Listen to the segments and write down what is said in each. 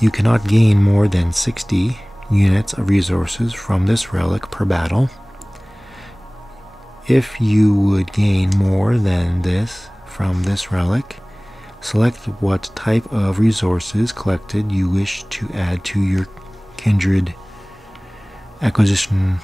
You cannot gain more than 60 units of resources from this relic per battle. If you would gain more than this from this relic, select what type of resources collected you wish to add to your kindred acquisition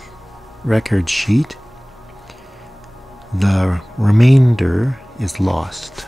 record sheet. The remainder is lost.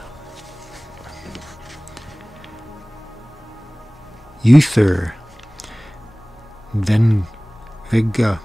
Uther Ven Vega.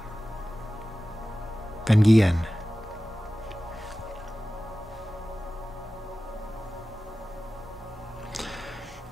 Vengian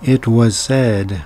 It was said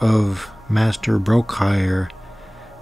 of Master Brôkhyr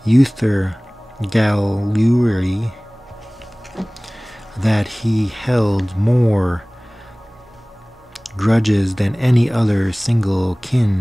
Uther Galuri that he held more grudges than any other single kin